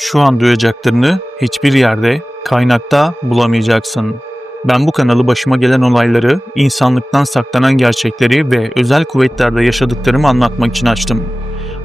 Şu an duyacaklarını hiçbir yerde, kaynakta bulamayacaksın. Ben bu kanalı başıma gelen olayları, insanlıktan saklanan gerçekleri ve özel kuvvetlerde yaşadıklarımı anlatmak için açtım.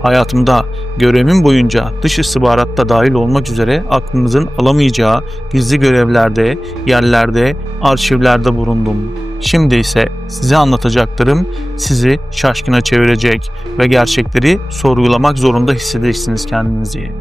Hayatımda görevim boyunca dış istihbaratta dahil olmak üzere aklınızın alamayacağı gizli görevlerde, yerlerde, arşivlerde bulundum. Şimdi ise size anlatacaklarım sizi şaşkına çevirecek ve gerçekleri sorgulamak zorunda hissedeceksiniz kendinizi.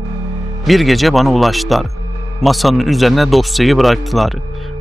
Bir gece bana ulaştılar. Masanın üzerine dosyayı bıraktılar.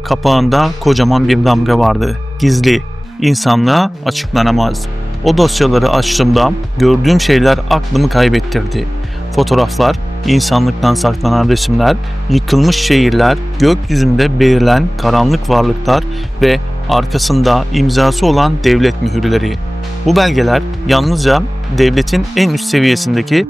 Kapağında kocaman bir damga vardı. Gizli, insanlığa açıklanamaz. O dosyaları açtığımda gördüğüm şeyler aklımı kaybettirdi. Fotoğraflar, insanlıktan saklanan resimler, yıkılmış şehirler, gökyüzünde belirlen karanlık varlıklar ve arkasında imzası olan devlet mühürleri. Bu belgeler yalnızca devletin en üst seviyesindeki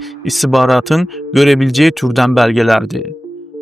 istihbaratın görebileceği türden belgelerdi.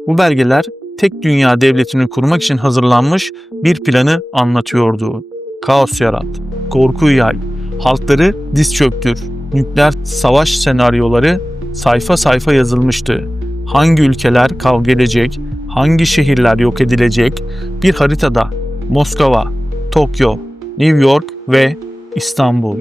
Bu belgeler tek dünya devletini kurmak için hazırlanmış bir planı anlatıyordu. Kaos yarat, korku yay, halkları diz çöktür, nükleer savaş senaryoları sayfa sayfa yazılmıştı. Hangi ülkeler kavga edecek, hangi şehirler yok edilecek bir haritada Moskova, Tokyo, New York ve İstanbul.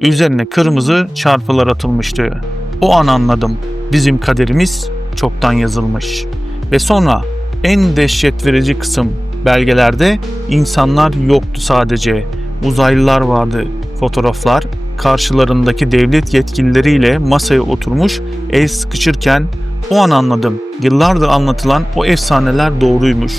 Üzerine kırmızı çarpılar atılmıştı. O an anladım. Bizim kaderimiz çoktan yazılmış. Ve sonra en dehşet verici kısım belgelerde insanlar yoktu sadece. Uzaylılar vardı. Fotoğraflar karşılarındaki devlet yetkilileriyle masaya oturmuş el sıkışırken o an anladım. Yıllardır anlatılan o efsaneler doğruymuş.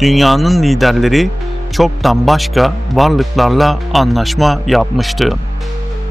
Dünyanın liderleri çoktan başka varlıklarla anlaşma yapmıştı.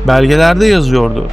Belgelerde yazıyordu.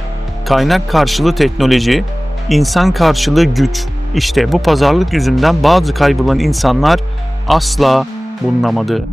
Kaynak karşılığı teknoloji, insan karşılığı güç. İşte bu pazarlık yüzünden bazı kaybolan insanlar asla bulunamadı.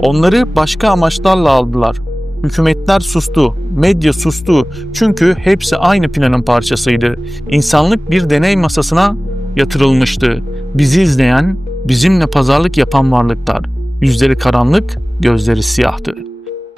Onları başka amaçlarla aldılar. Hükümetler sustu, medya sustu çünkü hepsi aynı planın parçasıydı. İnsanlık bir deney masasına yatırılmıştı. Bizi izleyen, bizimle pazarlık yapan varlıklar. Yüzleri karanlık, gözleri siyahtı.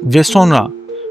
Ve sonra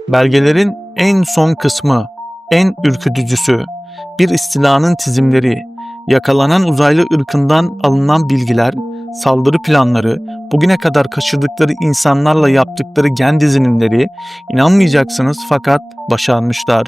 belgelerin en son kısmı, en ürkütücüsü, bir istilanın çizimleri, yakalanan uzaylı ırkından alınan bilgiler, saldırı planları, bugüne kadar kaçırdıkları insanlarla yaptıkları gen dizinimleri, inanmayacaksınız fakat başarmışlar.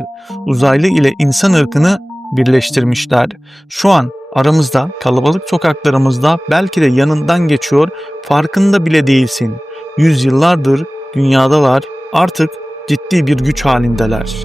Uzaylı ile insan ırkını birleştirmişler. Şu an aramızda, kalabalık sokaklarımızda belki de yanından geçiyor, farkında bile değilsin. Yüzyıllardır dünyadalar, artık ciddi bir güç halindeler.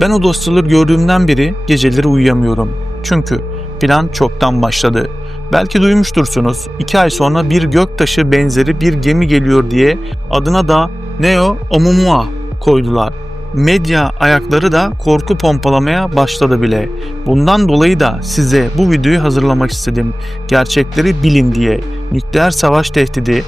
Ben o dosyaları gördüğümden beri geceleri uyuyamıyorum. Çünkü plan çoktan başladı. Belki duymuştursunuz. iki ay sonra bir göktaşı benzeri bir gemi geliyor diye adına da Neo Oumuamua koydular. Medya ayakları da korku pompalamaya başladı bile. Bundan dolayı da size bu videoyu hazırlamak istedim. Gerçekleri bilin diye. Nükleer savaş tehdidi,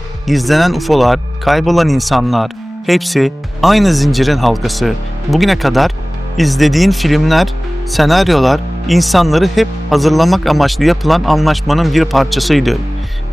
gizlenen UFO'lar, kaybolan insanlar hepsi aynı zincirin halkası. Bugüne kadar izlediğin filmler, senaryolar insanları hep hazırlamak amaçlı yapılan anlaşmanın bir parçasıydı.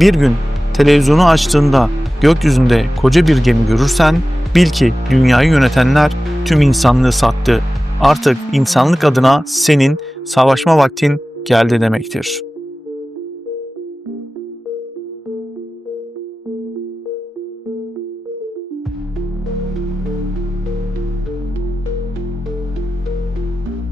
Bir gün televizyonu açtığında gökyüzünde koca bir gemi görürsen bil ki dünyayı yönetenler tüm insanlığı sattı. Artık insanlık adına senin savaşma vaktin geldi demektir.